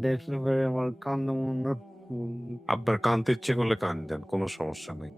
দেখলে পরে আমার কান্না মনে আপনার কানতে ইচ্ছে করলে কান দেন কোনো সমস্যা নেই।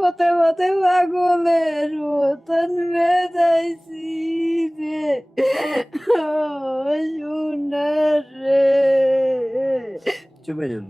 পথে পথে পাগলের মতন বেদাইছি রে সোনার রে চুপে যান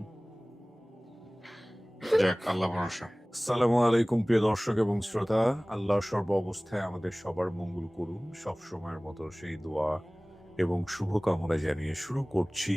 যাক আল্লাহ ভরসা আসসালামু আলাইকুম প্রিয় দর্শক এবং শ্রোতা। আল্লাহ সর্ব অবস্থায় আমাদের সবার মঙ্গল করুন। সব সময়ের মতো সেই দোয়া এবং শুভকামনা জানিয়ে শুরু করছি।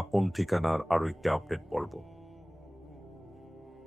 আপন ঠিকানার আরও একটি আপডেট পর্ব।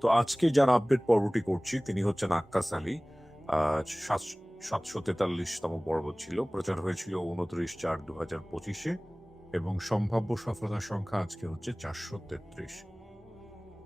তো আজকে যার আপডেট পর্বটি করছি, তিনি হচ্ছেন আক্কাস আলী। সাতশো তেতাল্লিশতম পর্ব ছিল। প্রচার হয়েছিল উনত্রিশ চার দু হাজার পঁচিশে এবং সম্ভাব্য সফলতার সংখ্যা আজকে হচ্ছে চারশো তেত্রিশ।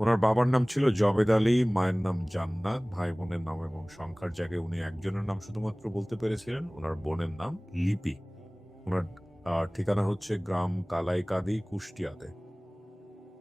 ওনার বাবার নাম ছিল জবেদ আলী, মায়ের নাম জান্নাত, ভাই বোনের নাম এবং সংখ্যার জায়গায় উনি একজনের নাম শুধুমাত্র বলতে পেরেছিলেন, ওনার বোনের নাম লিপি। ওনার ঠিকানা হচ্ছে গ্রাম কালাইকাদি কুষ্টিয়াতে।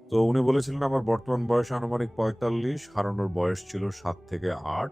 তো উনি বলেছিলেন, আমার বর্তমান বয়স আনুমানিক পঁয়তাল্লিশ, হারানোর বয়স ছিল সাত থেকে আট।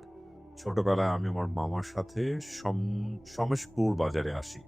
ছোটবেলায় আমি আমার মামার সাথে সম- সমেশপুর বাজারে আসি।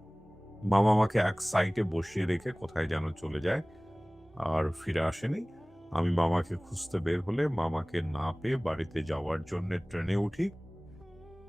মামা আমাকে এক সাইটে বসিয়ে রেখে কোথায় যেন চলে যায় আর ফিরে আসেনি। আমি মামাকে খুঁজতে বের হলে মামাকে না পেয়ে বাড়িতে যাওয়ার জন্য ট্রেনে উঠি।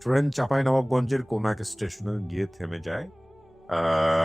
ট্রেন চাঁপাইনবাবগঞ্জের কোন এক স্টেশনে গিয়ে থেমে যায়।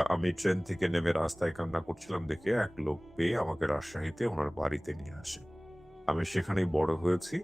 আমি ট্রেন থেকে নেমে রাস্তায় কান্না করছিলাম দেখে এক লোক পেয়ে আমাকে রাজশাহীতে ওনার বাড়িতে নিয়ে আসে। আমি সেখানেই বড় হয়েছি,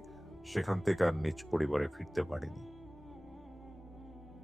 সেখান থেকে আর নিজ পরিবারে ফিরতে পারিনি।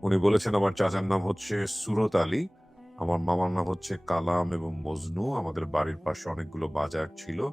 উনি বলেছেন, আমার চাচার নাম হচ্ছে সুরত আলী, আমার মামার নাম হচ্ছে কালাম এবং মজনু, আমাদের বাড়ির পাশে অনেকগুলো বাজার ছিল।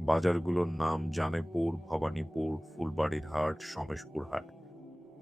বাজারগুলোর নাম জানেপুর, ভবানীপুর, ফুলবাড়ির হাট, সমেশপুর হাট।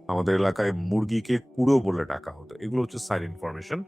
আমাদের এলাকায় মুরগিকে কুড়ো বলে ডাকা হতো। এগুলো হচ্ছে সাইড ইনফরমেশন।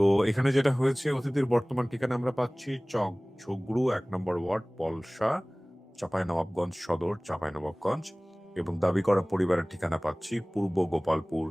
তো এখানে যেটা হয়েছে, অতিথির বর্তমান ঠিকানা আমরা পাচ্ছি চক ঝগড়ু এক নম্বর ওয়ার্ড, পলসা, চাঁপাইনবাবগঞ্জ সদর, চাঁপাইনবাবগঞ্জ এবং দাবি করা পরিবারের ঠিকানা পাচ্ছি পূর্ব গোপালপুর,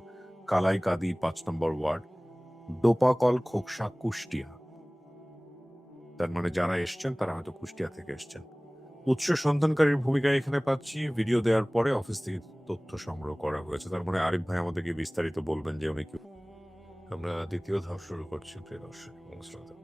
কালাইকাদি, পাঁচ নম্বর ওয়ার্ড ডোপাকল খোকসা, কুষ্টিয়া। তার মানে যারা এসছেন, তারা হয়তো কুষ্টিয়া থেকে এসছেন। উৎস সন্ধানকারীর ভূমিকা এখানে পাচ্ছি। ভিডিও দেওয়ার পরে অফিস থেকে তথ্য সংগ্রহ করা হয়েছে। তার মানে আরিফ ভাই আমাদেরকে বিস্তারিত বলবেন যে উনি কি আমরা দ্বিতীয় ধাপ শুরু করছি প্রিয় দর্শক এবং শ্রোতা।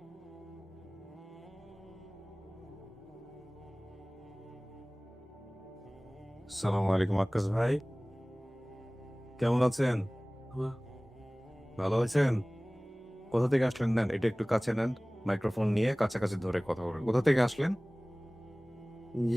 সালাম আলাইকুম আক্কাস ভাই। কেমন আছেন? ভালো আছেন? কোথা থেকে আসলেন? নেন এটা একটু কাছে নেন। মাইক্রোফোন নিয়ে কাছাকাছি ধরে কথা বলেন। কোথা থেকে আসলেন?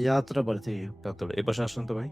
যাত্রা বাড়ি থেকে। তাহলে এ পাশে আসলেন তো ভাই?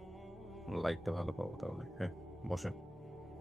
লাইটটা ভালো পাবো তাহলে। হ্যাঁ বসেন।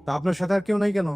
তা আপনার সাথে আর কেউ নাই কেন?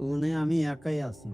মানে আমি একাই আছি।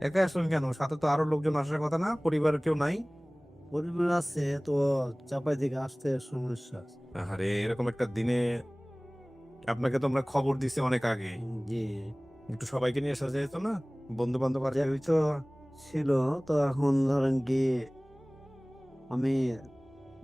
একাই আসলেন কেন? সাথে তো আরও লোকজন আসার কথা না? পরিবারের কেউ নাই? পরিবার আছে তো চাপাই থেকে আসতে সমস্যা আরে এরকম একটা দিনে আপনাকে তো আমরা খবর দিছি অনেক আগে। জি। একটু সবাইকে নিয়ে আসা যেত না? বন্ধু বান্ধব আর তো ছিল? তো এখন ধরেন কি আমি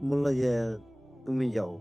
বলল যে তুমি যাও।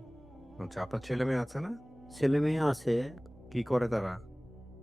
আচ্ছা আপনার ছেলে মেয়ে আছে না? ছেলে মেয়ে আছে। কি করে তারা?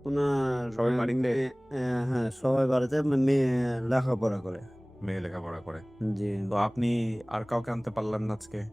ওনার সবাই বাড়িতে? মেয়ে- আহ, হ্যাঁ সবাই বাড়িতে মেয়ে লেখাপড়া করে। মেয়ে লেখাপড়া করে। জি। তো আপনি আর কাউকে আনতে পারলেন না আজকে?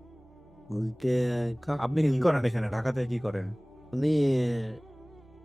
বলতে কাক- আপনি কি করেন এখানে? ঢাকাতে কি করেন? আমি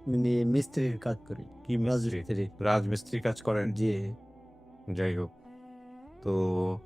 মানে মিস্ত্রির কাজ করি কি মিস্ত্রি? রাজমিস্ত্রি। রাজমিস্ত্রি কাজ করেন? জি। যাই হোক। তো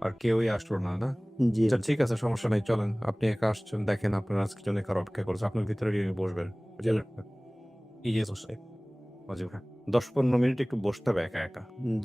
আর কেউই আসলো না না? জি। আচ্ছা ঠিক আছে সমস্যা নাই চলেন। আপনি একা আসছেন দেখেন আপনার আজকে জন্য কারও অপেক্ষা করছে। আপনার ভিতরে গিয়ে বসবেন। বুঝলেন? বসে। দশ পনেরো মিনিট একটু বসতে হবে একা একা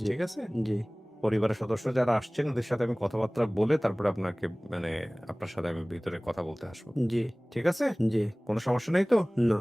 ঠিক আছে? জি। পরিবারের সদস্য যারা আসছেন ওদের সাথে আমি কথাবার্তা বলে তারপরে আপনাকে মানে আপনার সাথে আমি ভিতরে কথা বলতে আসব। জি। ঠিক আছে? জি। কোনো সমস্যা নেই তো? না।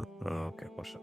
ওকে বসা।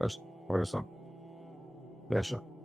বেশ বসো বেশো।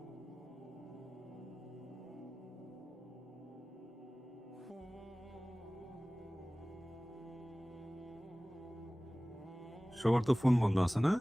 সবার তো ফোন বন্ধ আছে না?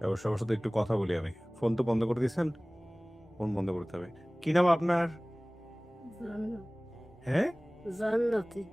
এবার সবার সাথে একটু কথা বলি আমি। ফোন তো বন্ধ করে দিয়েছেন ফোন বন্ধ করতে হবে। কি নাম আপনার? হ্যাঁ? জান্নাতি।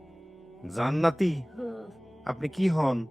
জান্নাতি? হ্যাঁ, আপনি কি হন?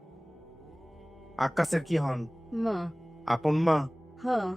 আকাশের কি হন? মা। আপন মা? হ্যাঁ।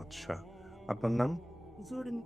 আচ্ছা আপনার নাম? জরিন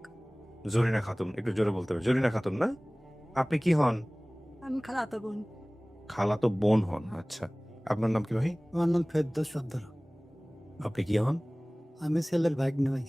জরিনা খাতুন একটু জোরে বলতে হবে। জরিনা খাতুন না? আপনি কি হন? আমি খালাতো বোন। খালা তো বোন হন আচ্ছা। আপনার নাম কি ভাই? আমার নাম ফেরদৌস সর্দার আপনি কি হন? আমি ছেলের ভাগ নই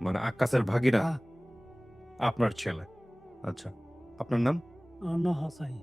মানে আকাশের ভাগিরা হ্যাঁ। আপনার ছেলে। আচ্ছা আপনার নাম? আমার নাম হাসাই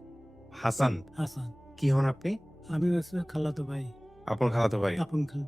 হাসান? হাসান। কি হন আপনি? আমি হচ্ছে খালাতো ভাই। আপন খালাতো ভাই? আপন খাল।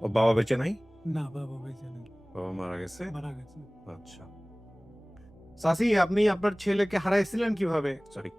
ও বাবা বেঁচে নাই? না বাবা বেঁচে নেই। বাবা মারা গেছে? মারা গেছে। আচ্ছা। সাসি আপনি আপনার ছেলেকে হারাইছিলেন কীভাবে? সরি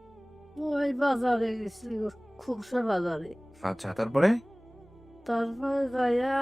ওই বাজারে গেছি খুবসা বাজারে আচ্ছা তারপরে? তারপরে যাইয়া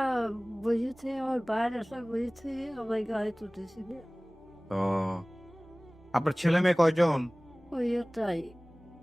বুঝেছি আমার বাইরে এসে বুঝেছি আমার গাড়ি তুটেছি ও আপনার ছেলে মেয়ে কয়জন? ওই এটাই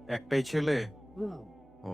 একটাই ছেলে? হ্যাঁ। ও।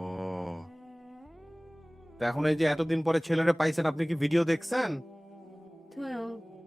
তা এখন এই যে এতদিন পরে ছেলেরে পাইছেন আপনি কি ভিডিও দেখছেন?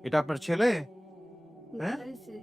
এটা আপনার ছেলে? হ্যাঁ? দেখছি।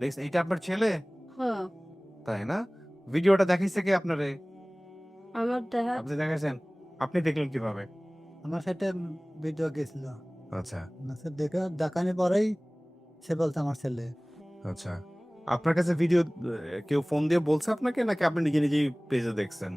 দেখছেন এটা আপনার ছেলে? হ্যাঁ। তাই না? ভিডিওটা দেখাইছে কি আপনারে? আমার দেখা আপনি দেখাইছেন আপনি দেখলেন কীভাবে? আমার সাথে ভিডিও গেছিল। আচ্ছা। সে দেখে দেখানি পরেই সে বলছে আমার ছেলে। আচ্ছা। আপনার কাছে ভিডিও কেউ ফোন দিয়ে বলছে আপনাকে নাকি আপনি নিজে নিজেই পেজে দেখছেন?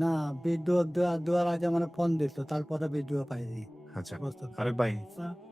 না ভিডিও দেওয়া দেওয়ার আগে মানে ফোন দিত তারপরে ভিডিও পাইনি। আচ্ছা। আরেক ভাই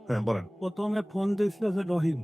হ্যাঁ বলেন। প্রথমে ফোন দিয়েছিল যে রহিম।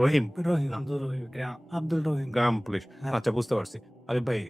রহিম? রহিম। আব্দুল রহিম আব্দুল রহিম। গ্রাম পুলিশ। হ্যাঁ। আচ্ছা বুঝতে পারছি। আরে ভাই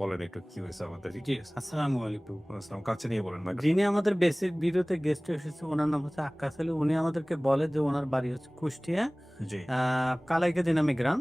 বলেন একটু কি হয়েছে আমাদের? জি আসসালামু আলাইকুম। আসসালাম কাছে নিয়ে বলেন মাইক্রোফোন। যিনি আমাদের বেসিক ভিডিওতে গেস্ট এসেছে ওনার নাম হচ্ছে আক্কাস আলী। উনি আমাদেরকে বলে যে ওনার বাড়ি হচ্ছে কুষ্টিয়া। জি। আহ, কালাইকে দিনামি গ্রাম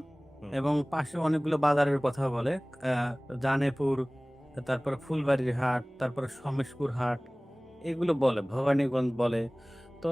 এবং পাশে অনেকগুলো বাজারের কথা বলে। জানেপুর তারপরে ফুলবাড়ির হাট তারপরে সমেশপুর হাট এগুলো বলে ভবানীগঞ্জ বলে। তো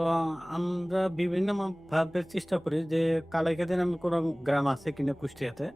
আমরা বিভিন্ন ভাবে চেষ্টা করি যে কালাইকে দিনামি কোনো গ্রাম আছে কিনা কুষ্টিয়াতে।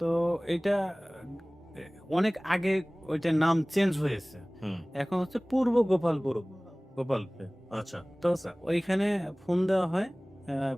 তো এটা অনেক আগে ওইটার নাম চেঞ্জ হয়েছে। এখন হচ্ছে পূর্ব গোপালপুর গোপালপুর। আচ্ছা। তো ওইখানে ফোন দেওয়া হয়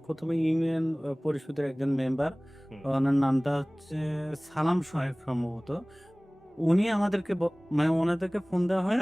প্রথমে ইউনিয়ন পরিষদের একজন মেম্বার ওনার নামটা হচ্ছে সালাম সাহেব সম্ভবত। উনি আমাদেরকে মানে ওনাদেরকে ফোন দেওয়া হয়।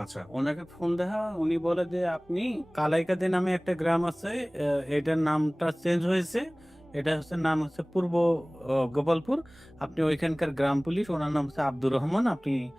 আচ্ছা। ওনাকে ফোন দেওয়া হয়, উনি বলে যে আপনি কালাইকাদি নামে একটা গ্রাম আছে এটার নামটা চেঞ্জ হয়েছে এটা হচ্ছে নাম হচ্ছে পূর্ব গোপালপুর। আপনি ওইখানকার গ্রাম পুলিশ ওনার নাম হচ্ছে আব্দুর রহমান। আপনি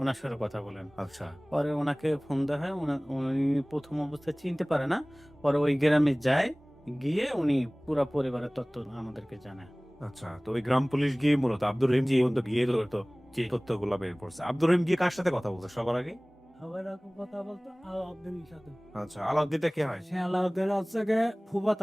ওনার সাথে কথা বলেন। আচ্ছা। পরে ওনাকে ফোন দেওয়া হয় উনি প্রথম অবস্থায় চিনতে পারে না। পরে ওই গ্রামে যায় গিয়ে উনি পুরা পরিবারের তথ্য আমাদেরকে জানায়। আচ্ছা তো ওই গ্রাম পুলিশ গিয়ে মূলত আব্দুর রহিম জি। গিয়ে তো। তথ্যগুলো বের করছে। আব্দুর রহিম গিয়ে কার সাথে কথা বলছে সবার আগে সবাই রকম কথা বলতো আলাউদ্দিনের সাথে। আচ্ছা আলাউদ্দিনটা কে হয়? সে আলাউদ্দিন হচ্ছে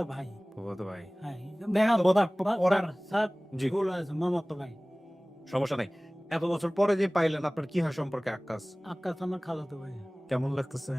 ভাই। ভাই। হ্যাঁ দেখা ওরা- স্যার জি। ভুল হয়েছে মামাতো ভাই। সমস্যা নাই। এত বছর পরে যে পাইলেন আপনার কি হয় সম্পর্কে আকাশ আকাশ আমার খালাতো ভাই। কেমন লাগতেছে?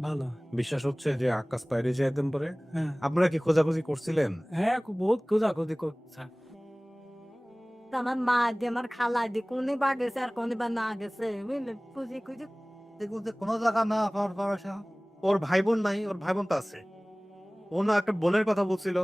ভালো। বিশ্বাস হচ্ছে যে আকাশ বাইরে যায় একদিন পরে? হ্যাঁ। আপনারা কি খোঁজাখুঁজি করছিলেন? হ্যাঁ বহুত খোঁজাখুঁজি করছে আমার মা দিয়ে আমার খালা দিয়ে কোনে বা গেছে আর কোনে বা না গেছে বুঝলে? খুঁজি খুঁজি। কোনো জায়গা না পাওয়ার ওর ভাই বোন নাই ওর ভাই বোন তো আছে। ও না একটা বোনের কথা বলছিল।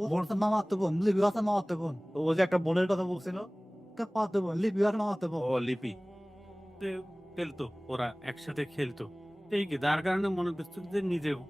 ও হচ্ছে মামাতো বোন লিবি আছে মামাতো বোন। ও যে একটা বোনের কথা বলছিল। পাতো বোন লিবি আর মামাতো বোন। ও লিপি। খেলতো ওরা একসাথে খেলতো। এই কি যার কারণে মনে করতো যে নিজেও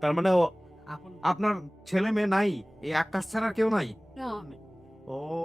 তার মানে আপনার ছেলে মেয়ে নাই এই আকাশ ছাড়া কেউ নাই? না, ও।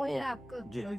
জি। ওই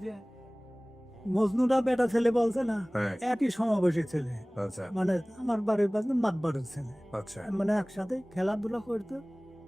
বেটা ছেলে বলছে না হ্যাঁ। একই সমাবেশী ছেলে। আচ্ছা। মানে আমার বাড়ির পাশে মাতবাড়ির ছেলে। আচ্ছা। মানে একসাথে খেলাধুলা করতো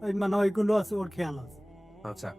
ওই মানে ওইগুলো আছে ওর খেয়াল আছে। আচ্ছা।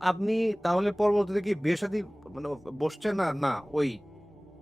আপনি তাহলে পরবর্তীতে কি বিয়ে শাদী মানে বসছেন না? না ওই।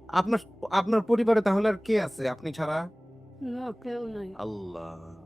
আপনার আপনার পরিবারে তাহলে আর কে আছে? আপনি ছাড়া? কেউ নাই। আল্লাহ।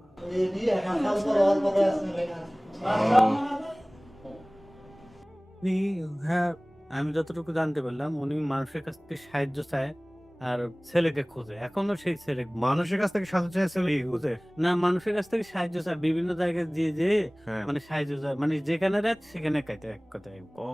হ্যাঁ আমি যতটুকু জানতে পারলাম উনি মানুষের কাছ থেকে সাহায্য চায় আর ছেলেকে খোঁজে। এখনও সেই ছেলে মানুষের কাছ থেকে সাহায্য চাইছিল বুঝে না মানুষের কাছ থেকে সাহায্য চায় বিভিন্ন জায়গায় দিয়ে যে হ্যাঁ। মানে সাহায্য চায়। মানে যেখানে রাত সেখানে কাইতে এক কথায়। ও।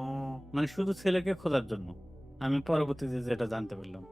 মানে শুধু ছেলেকে খোঁজার জন্য। আমি পরবর্তীতে যেটা জানতে পারলাম।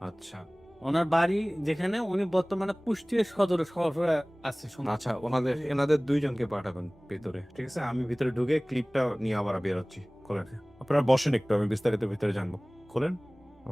আচ্ছা। ওনার বাড়ি যেখানে উনি বর্তমানে কুষ্টিয়া সদর শহরে আছে। আচ্ছা ওনাদের এনাদের দুইজনকে পাঠাবেন ভিতরে। ঠিক আছে আমি ভিতরে ঢুকে ক্লিপটা নিয়ে আবার বেরোচ্ছি খোলেন। আপনারা বসেন একটু আমি বিস্তারিত ভিতরে জানব। খোলেন?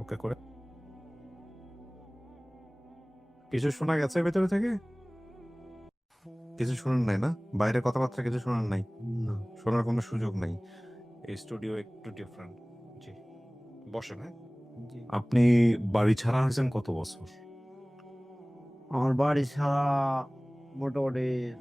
ওকে করে কিছু শোনা গেছে ভেতরে থেকে? কিছু শোনেন নাই না? বাইরে কথাবার্তা কিছু শোনেন নাই? না। শোনার কোনো সুযোগ নাই। এই স্টুডিও একটু ডিফারেন্ট জি। বসেন হ্যাঁ। আপনি বাড়ি ছাড়া হয়েছেন কত বছর? আমার বাড়ি ছাড়া মোটামুটি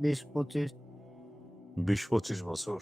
বিশ পঁচিশ। বিশ পঁচিশ বছর।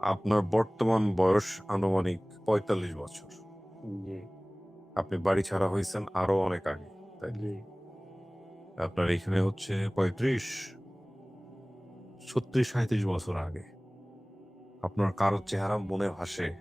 আপনার বর্তমান বয়স আনুমানিক পঁয়তাল্লিশ বছর। আপনি বাড়ি ছাড়া হয়েছেন আরও অনেক আগে জি। আপনার এখানে হচ্ছে পঁয়ত্রিশ। ছত্রিশ সাঁত্রিশ বছর আগে। আপনার কারোর চেহারা মনে ভাসে?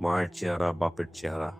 মায়ের চেহারা বাপের চেহারা?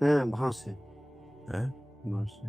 হ্যাঁ ভাসে। হ্যাঁ? ভাসে।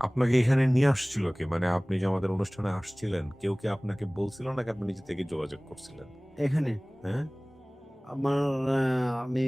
আপনাকে এখানে নিয়ে আসছিল কি? মানে আপনি যে আমাদের অনুষ্ঠানে আসছিলেন কেউ কি আপনাকে বলছিল নাকি আপনি নিজে থেকে যোগাযোগ করছিলেন? এখানে? হ্যাঁ? আমার আমি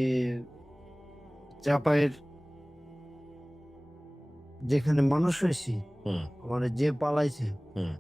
চাপাইয়ের যেখানে মানুষ হয়েছি আমার যে পালাইছে। হুম।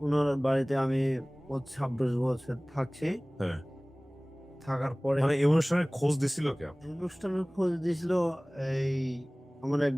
ওনার বাড়িতে আমি ছাব্বিশ বছর থাকছি। হ্যাঁ। থাকার পরে মানে এই অনুষ্ঠানের খোঁজ দিছিল কি? অনুষ্ঠানের খোঁজ দিয়েছিল এই আমার এক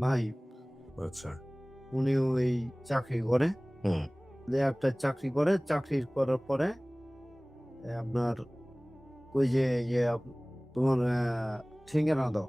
ভাই। আচ্ছা। উনি ওই চাকরি করে। হুম। যে একটা চাকরি করে চাকরি করার পরে আপনার ওই যে যে তোমার ঠিকানা দাও।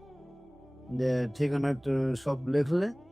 যে ঠিকানা সব লিখলে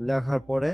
লেখার পরে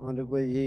আমাদের ওই যে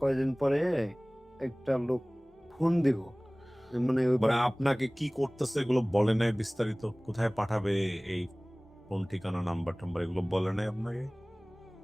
কয়দিন পরে একটা লোক ফোন দিব মানে মানে আপনাকে কি করতেছে এগুলো বলে নাই বিস্তারিত? কোথায় পাঠাবে এই কোন ঠিকানা নাম্বার টাম্বার এগুলো বলে নাই আপনাকে?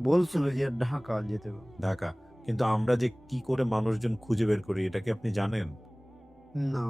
বলছিল যে ঢাকা যেতে ঢাকা। কিন্তু আমরা যে কি করে মানুষজন খুঁজে বের করি এটা কি আপনি জানেন? না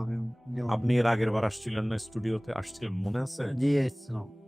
আপনি এর আগের বার আসছিলেন না স্টুডিওতে? আসছিলেন মনে আছে? জি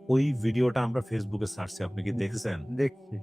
ওই ভিডিওটা আমরা ফেসবুকে সার্চে আপনি কি দেখছেন? দেখছি।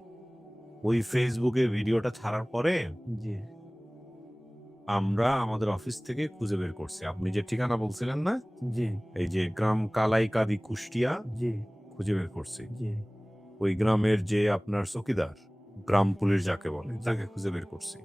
ওই ফেসবুকে ভিডিওটা ছাড়ার পরে জি। আমরা আমাদের অফিস থেকে খুঁজে বের করছি। আপনি যে ঠিকানা বলছিলেন না? জি। এই যে গ্রাম কালাইকাদি কুষ্টিয়া জি। খুঁজে বের করছি। জি। ওই গ্রামের যে আপনার চকিদার গ্রাম পুলিশ যাকে বলে তাকে খুঁজে বের করছি।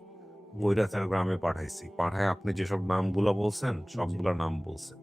ওইটা তার গ্রামে পাঠাইছি। পাঠায় আপনি যেসব নামগুলা বলছেন সবগুলা নাম বলছেন।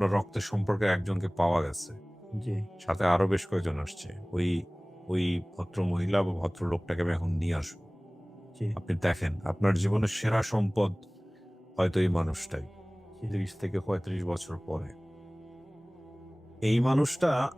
রক্তের সম্পর্কে একজনকে পাওয়া গেছে। সাথে আরও বেশ কয়েকজন আসছে। ওই ওই ভদ্র মহিলা বা ভদ্র লোকটাকে আমি এখন নিয়ে আসব। জি। আপনি দেখেন আপনার জীবনের সেরা সম্পদ হয়তো এই মানুষটাই। তিরিশ থেকে পঁয়ত্রিশ বছর পরে। এই মানুষটা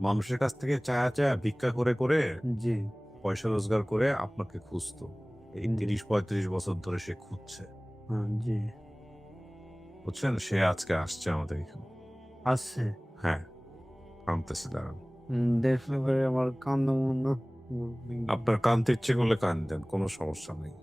মানুষের কাছ থেকে চায়া চায়া ভিক্ষা করে করে পয়সা রোজগার করে আপনাকে খুঁজতো। এই। তিরিশ পঁয়ত্রিশ বছর ধরে সে খুঁজছে। হ্যাঁ, জি। বুঝছেন? সে আজকে আসছে আমাদের এখানে। আসছে? হ্যাঁ। কাঁদতেছে দাঁড়ান। দেখলে পরে আমার কান্না মন আপনার কাঁদতে ইচ্ছে করলে কান দেন কোনো সমস্যা নেই।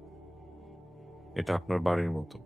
এটা আপনার বাড়ির মতো।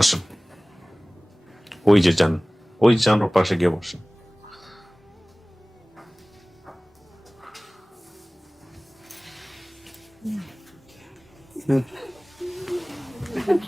আসুন। ওই যে যান ওই যান ওর পাশে গিয়ে বসেন।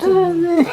Tanrım.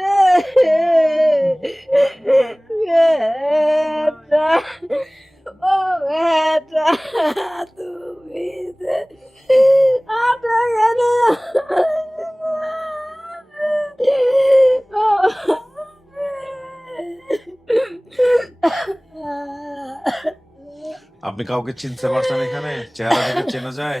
কাউকে চিনতে পারছেন এখানে? চেহারা দেখে চেনা যায়?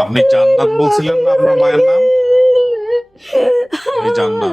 আপনি জান্নাত বলছিলেন না আপনার মায়ের নাম? জান্নাত।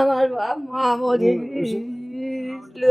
আমার তো মা মরে গেছিল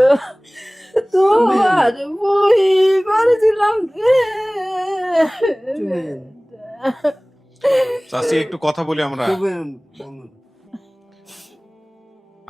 তোমার বই করেছিলাম চাচি একটু কথা বলি আমরা।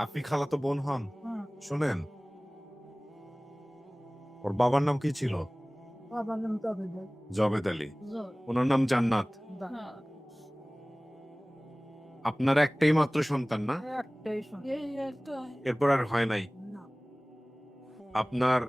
আপনি খালাতো বোন হন। শুনেন? ওর বাবার নাম কি ছিল? বাবার নাম জবেদ আলী। ওনার নাম জান্নাত। আপনার একটাই মাত্র সন্তান না? একটাই এরপর আর হয় নাই? না। আপনার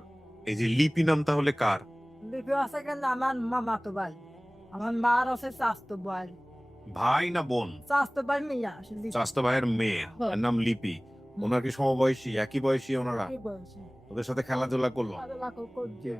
এই যে লিপি নাম তাহলে কার? লিপি আছে কিন্তু আমার মামা তো ভাই। আমার মার আছে স্বাস্থ্য ভাই। ভাই না বোন? স্বাস্থ্য ভাই মেয়ে। ভাইয়ের মেয়ে। এর নাম লিপি। ওনার কি সমবয়সী? একই বয়সী ওনারা? ওদের সাথে খেলাধুলা করল? করছে।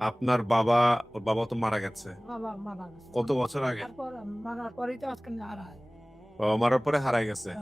আপনার বাবা ওর বাবা তো মারা গেছে। বাবা মারা গেছে। কত বছর আগে? তারপর মারার পরেই তো আজকে আর হয়। বাবা মারার পরে হারাই গেছে।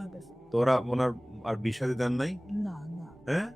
তো ওরা ওনার আর বিষাদি দেন নাই? না না। হ্যাঁ?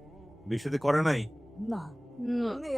বিষাদি করে নাই? না।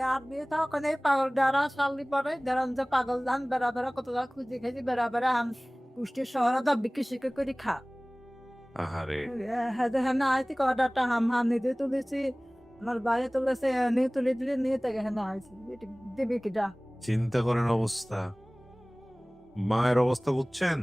আর বিয়ে কেন পাগল সালি পরে। যে পাগল ধান বেড়া বেড়া কত খুঁজে খেয়েছি বেড়া বেড়া হাম পুষ্টির শহরে তো বিক্রি শিখে করে খা। আহারে। হ্যাঁ হ্যাঁ না আইতি হাম হাম তুলেছি। আমার বাইরে তুলেছে নিয়ে দিলে নিয়ে দিবি কিটা চিন্তা করেন অবস্থা। মায়ের অবস্থা বুঝছেন?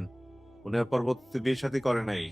উনি পরবর্তী বিয়ে সাথে করে নাই।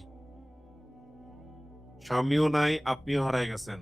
স্বামীও নাই আপনিও হারাই গেছেন।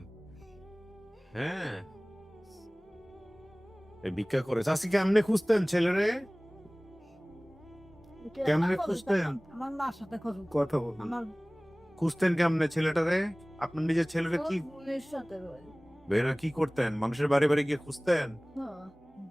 হ্যাঁ। ভিক্ষা করে। চাষি কেমনে খুঁজতেন ছেলেরে? কেমনে খুঁজতেন? আমার মার সাথে কথা বলুন। খুঁজতেন কেমনে ছেলেটারে? আপনার নিজের ছেলেরে কি বোনের সাথে রয় বেরা কি করতেন? মানুষের বাড়ি বাড়ি গিয়ে খুঁজতেন?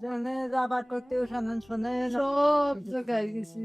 জেনে যাবার করতে শোনেন শোনে সব জায়গায় গেছি।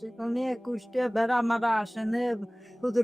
সেখানে কুষ্টে বেড়া মারা আসেনে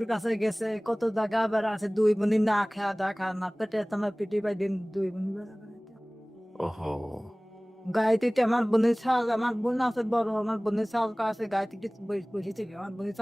কাছে গেছে। কত জায়গা বেড়া আছে। দুই না খাওয়া দেখা না পেটে তোমার পিটি দিন দুই বোন বেড়া। ওহো। আমার বোনের আমার বোন আছে বড়। আমার বোনের ছাল আছে গায়েতিতে বসে থেকে আমার বোনের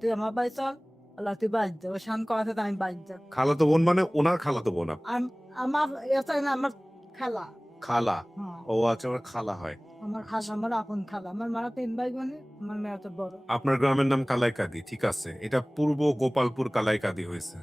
তুই আমার বাড়ি চল আল্লাহ তুই যাও শান তাই আমি যাও খালাতো বোন মানে ওনার খালাতো বোন আপ- আম- আমার এসে না আমার খেলা। খালা? হ্যাঁ। ও আচ্ছা খালা হয়। আমার খালা আমার আপন খালা। আমার মারা তিন ভাই বোনে আমার মেয়ে তো বড়। আপনার গ্রামের নাম কালাইকাদি ঠিক আছে। এটা পূর্ব গোপালপুর কালাইকাদি হয়েছে।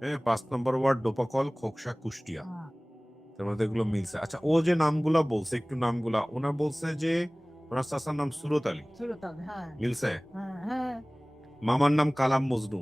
হ্যাঁ পাঁচ নম্বর ওয়ার্ড ডোপাকল খোকসা কুষ্টিয়া। হ্যাঁ। তার মধ্যে এগুলো মিলছে। আচ্ছা ও যে নামগুলা বলছে একটু নামগুলা। ওনার বলছে যে ওনার চাচার নাম সুরত আলী। ছোট হ্যাঁ। মিলছে? হ্যাঁ হ্যাঁ। মামার নাম কালাম মজনু।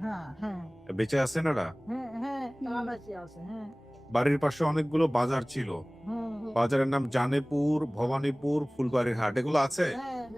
হ্যাঁ হ্যাঁ। বেঁচে আছেন এরা হ্যাঁ হ্যাঁ আছে হ্যাঁ। বাড়ির পাশে অনেকগুলো বাজার ছিল। বাজারের নাম জানেপুর ভবানীপুর ফুলবাড়ির হাট এগুলো আছে? হ্যাঁ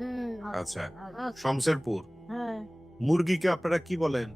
আচ্ছা হ্যাঁ। শমশেরপুর। মুরগিকে আপনারা কি বলেন?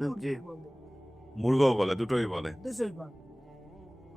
মুরগি। মুরগাও বলে দুটোই বলে।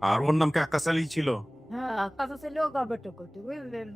আর ওর নাম কি আকাশ ছিল? হ্যাঁ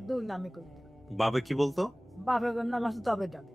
দুই নামে করতে। বাবে কি বলতো? বাপের নাম আছে তবে ডাকে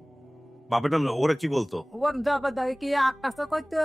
বাপের নাম ওরা কি বলতো? ওর কি আকাশে করতে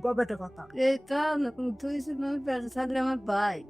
গবেটা কথা। এটা তুই আমার ভাই।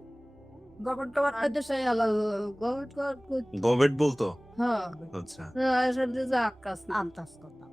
সাই বলতো? হ্যাঁ। আচ্ছা। আসলে যে আকাশ আন্দাজ কথা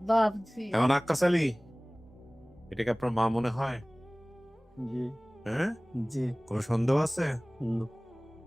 বাপজি এখন আকাশ আলী? এটাকে আপনার মা মনে হয়? জি। হ্যাঁ? জি। কোনো সন্দেহ আছে।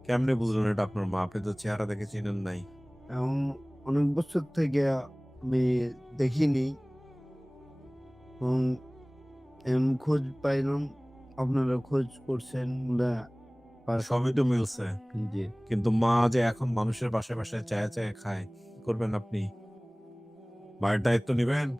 কেমনে বুঝলেন এটা আপনার মা? আপনি তো চেহারা দেখে চিনেন নাই। এবং অনেক বছর থেকে আমি দেখিনি। এমন খোঁজ পাইলাম আপনারা খোঁজ করছেন বলে সবই তো মিলছে। জি। কিন্তু মা যে এখন মানুষের বাসায় বাসায় চায় চায় খায় করবেন আপনি? মায়ের দায়িত্ব নেবেন?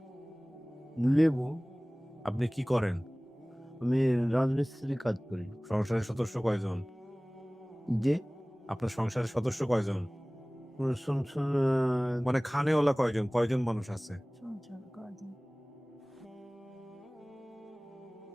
লেবু আপনি কি করেন? আমি রাজমিস্ত্রি কাজ করি। সংসারের সদস্য কয়জন? যে আপনার সংসারের সদস্য কয়জন? মানে খানেওয়ালা কয়জন? কয়জন মানুষ আছে?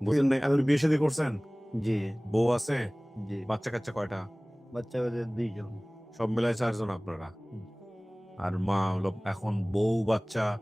বুঝলেন না আপনি বিয়ে শাদী করছেন? জি। বউ আছে? জি। বাচ্চা কাচ্চা কয়টা? বাচ্চা বাচ্চা দুইজন। সব মিলায় চারজন আপনারা? আর মা হলো এখন বউ বাচ্চা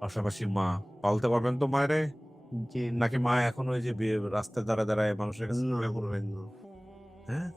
পাশাপাশি মা। পালতে পারবেন তো মায়েরে? জি। নাকি মা এখন ওই যে বিয়ে- রাস্তায় দাঁড়ায় দাঁড়ায় মানুষের কাছে করবেন? হ্যাঁ?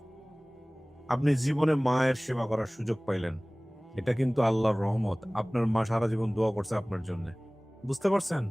আপনি জীবনে মায়ের সেবা করার সুযোগ পাইলেন। এটা কিন্তু আল্লাহর রহমত। আপনার মা সারা জীবন দোয়া করছে আপনার জন্য। বুঝতে পারছেন?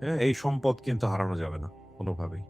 হ্যাঁ এই সম্পদ কিন্তু হারানো যাবে না কোনোভাবেই।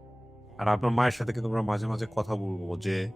আর আপনার মায়ের সাথে কিন্তু আমরা মাঝে মাঝে কথা বলব যে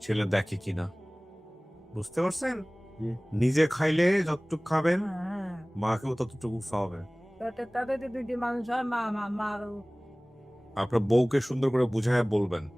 ছেলে দেখে কিনা বুঝতে পারছেন? নিজে খাইলে যতটুকু খাবেন হ্যাঁ মাকেও ততটুকু হয় মা মা মারও। আপনার বউকে সুন্দর করে বুঝায় বলবেন।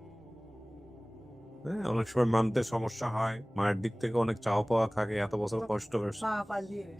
হ্যাঁ অনেক সময় মানতে সমস্যা হয়। মায়ের দিক থেকে অনেক চাও পাওয়া থাকে এত বছর কষ্ট হয়েছে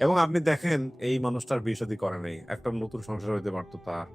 এবং আপনি দেখেন এই মানুষটার বিয়ে শাদী করে নেই। একটা নতুন সংসার হইতে পারতো তার।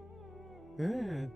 হ্যাঁ।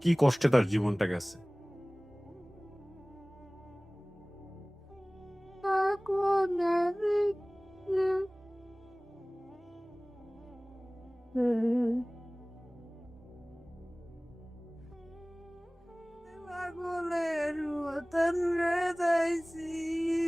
কি কষ্টে তার জীবনটা গেছে। পাগলের মতন বেদাইছি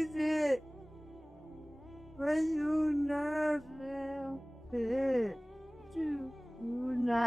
রে না না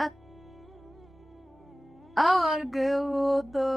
আমার কেউ তো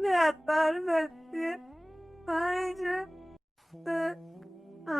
নেতার ব্যক্তি পাইছে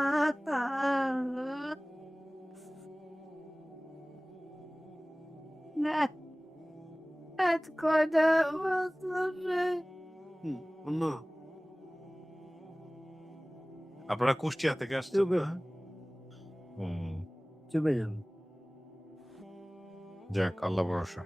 আতা আজ কটা বছরে হুম, আম্মা আপনারা কুষ্টিয়া থেকে আসছেন চুপে না? হুম, চুপে যান যাক আল্লাহ ভরসা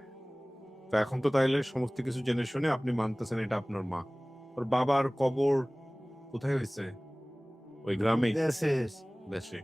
তো এখন তো তাইলে সমস্ত কিছু জেনে শুনে আপনি মানতেছেন এটা আপনার মা। ওর বাবার কবর কোথায় হয়েছে? ওই গ্রামে দেশে দেশে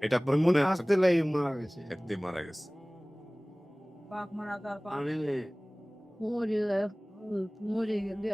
এটা আপনার মনে আছে? আসতে লাগে মারা গেছে। একদিন মারা গেছে। বাপ মারা আমি মরে মরে গেলে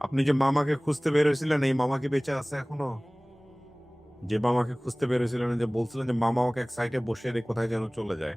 আপনি যে মামাকে খুঁজতে বের হয়েছিলেন এই মামা কি বেঁচে আছে এখনও? যে মামাকে খুঁজতে বের হয়েছিলেন যে বলছিলেন যে মামা আমাকে এক সাইডে বসে রেখে কোথায় যেন চলে যায়।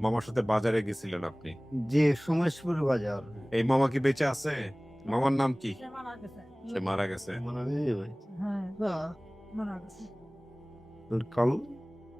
মামার সাথে বাজারে গেছিলেন আপনি। যে সমাজপুর বাজার। এই মামা কি বেঁচে আছে? মামার নাম কি? সে মারা গেছে। সে মারা গেছে। হ্যাঁ। মারা গেছে। আর কাল?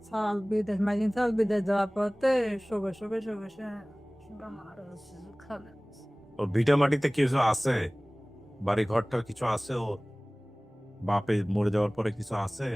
সাল বিদেশ মাঝিন সাল বিদেশ যাওয়ার পরে সবে সবে সবে ওর ভিটা মাটিতে কিছু আছে? বাড়ি ঘরটা কিছু আছে? ও বাপে মরে যাওয়ার পরে কিছু আছে?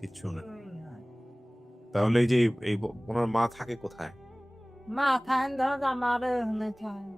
কিছু না। তাহলে এই যে এই- ওনার মা থাকে কোথায়? মা থাকেন ধরো আমার এখানে থাকে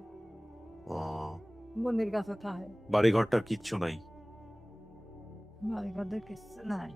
ও, মন্দির কাছে থাকে বাড়ি ঘরটার কিচ্ছু নাই? বাড়ি ঘরে কিছু নাই।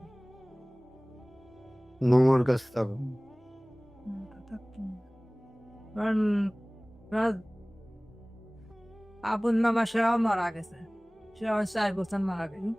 মামার কাছে থাকো হুম, তো থাকতো না। কারণ আপন মামা সেও মারা গেছে। সেও চার বছর মারা গেছে।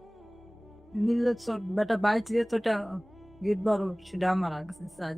নিজের বেটা বাড়ি থেকে ছোটা গীত বড়, সেটা মারা গেছে, চার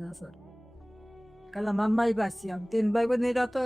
কাল আমার ভাই পাচ্ছি আমি তিন ভাই বোন, এরা তো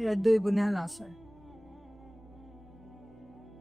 এরা দুই বোনে আছে।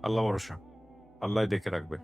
আল্লাহ ভরসা, আল্লাহ দেখে রাখবে।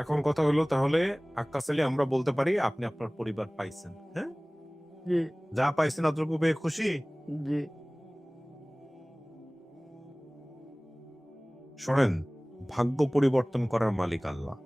এখন কথা হলো তাহলে আক্কাস আলী, আমরা বলতে পারি আপনি আপনার পরিবার পাইছেন হ্যাঁ? জি। যা পাইছেন অতটুকু পেয়ে খুশি? জি। শোনেন ভাগ্য পরিবর্তন করার মালিক আল্লাহ।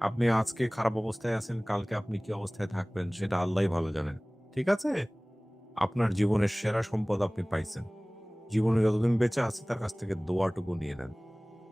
আপনি আজকে খারাপ অবস্থায় আছেন কালকে আপনি কি অবস্থায় থাকবেন সেটা আল্লাহ ভালো জানেন ঠিক আছে? আপনার জীবনের সেরা সম্পদ আপনি পাইছেন। জীবনে যতদিন বেঁচে আছে তার কাছ থেকে দোয়াটুকু নিয়ে নেন।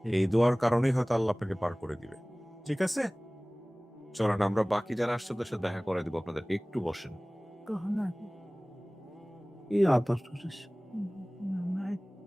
এই দোয়ার কারণেই হয়তো আল্লাহ আপনাকে পার করে দিবে ঠিক আছে? চলেন আমরা বাকি যারা আসছে তাদের সাথে দেখা করে দিব আপনাদের একটু বসেন।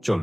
চল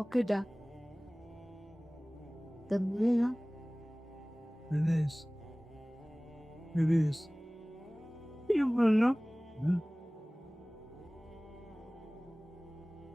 ওকে ডা Também, It is. It is.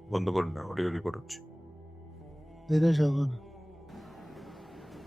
বন্ধ করুন না অডিও রেকর্ড হচ্ছে। এটা সবার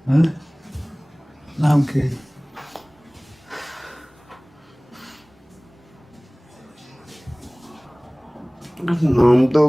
হ্যাঁ? নাম কি? নাম তো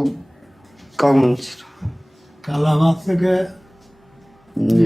ছিল থেকে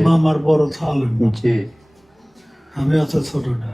মামার বড় থাল জি। আমি অত ছোটটা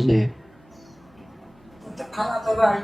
জি। খানা তো ভাই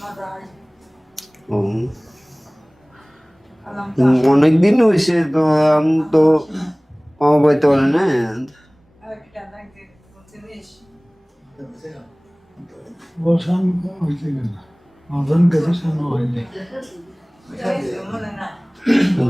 না ভাই। ও। খালাম অনেক দিন হয়েছে তো আমি তো বইতে পারি না? বসান হয়েছে কেন শোনো হয়নি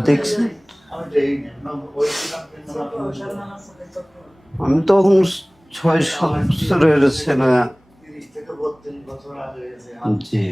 দেখছি আমি তো এখন ছয় সাত বছরের ছেলে। জি।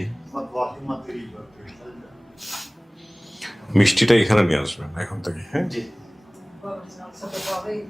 মিষ্টিটা এখানে নিয়ে আসবেন এখন থেকে হ্যাঁ? ভাবেই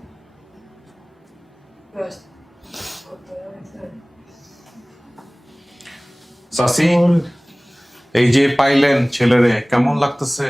এই যে পাইলেন ছেলেরে কেমন লাগতেছে?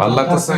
ভালো লাগতেছে?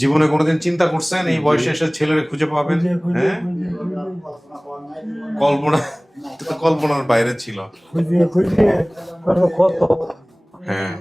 জীবনে কোনোদিন চিন্তা করছেন এই বয়সে এসে ছেলেরে খুঁজে পাবেন? হ্যাঁ? কল্পনা কল্পনার বাইরে ছিল। হ্যাঁ।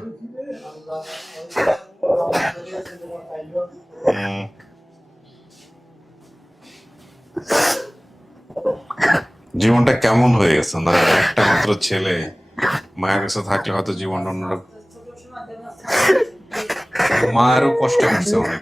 জীবনটা কেমন হয়ে গেছে? না, একটা মাত্র ছেলে, মায়ের কাছে থাকলে হয়তো জীবনটা অন্যরকম। মায়েরও কষ্ট করছে অনেক।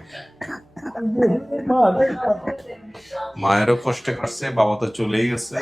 মায়েরও কষ্ট করছে বাবা তো চলেই গেছে।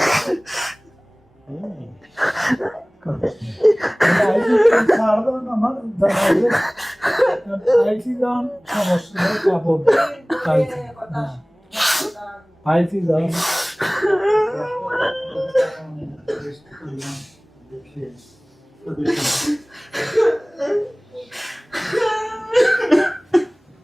Belki sardan ama dağıldı. Belki dağın çamaşırı kapıldı. Belki. Belki dağın.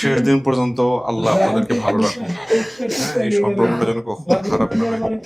শেষ দিন পর্যন্ত আল্লাহ আপনাদেরকে ভালো রাখুন। হ্যাঁ এই সম্পর্কটা যেন কখনো খারাপ না হয়।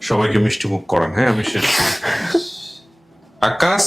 সবাইকে মিষ্টি মুখ করেন হ্যাঁ আমি শেষ। আকাশ,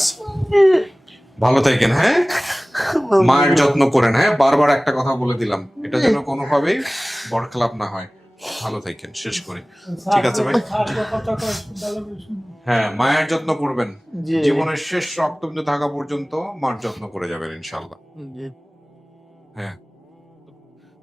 ভালো থাকেন হ্যাঁ? মায়ের যত্ন করেন হ্যাঁ বারবার একটা কথা বলে দিলাম। এটা যেন কোনোভাবেই বরখলাপ না হয়। ভালো থাকেন শেষ করি। ঠিক আছে ভাই। হ্যাঁ মায়ের যত্ন করবেন। জীবনের শেষ রক্তবিন্দু থাকা পর্যন্ত মার যত্ন করে যাবেন ইনশাল্লাহ হ্যাঁ।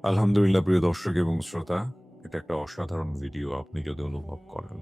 আলহামদুলিল্লাহ প্রিয় দর্শক এবং শ্রোতা এটা একটা অসাধারণ ভিডিও আপনি যদি অনুভব করেন।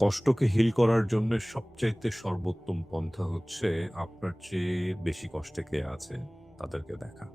কষ্টকে হিল করার জন্য সবচাইতে সর্বোত্তম পন্থা হচ্ছে আপনার চেয়ে বেশি কষ্টে কে আছে, তাদেরকে দেখা।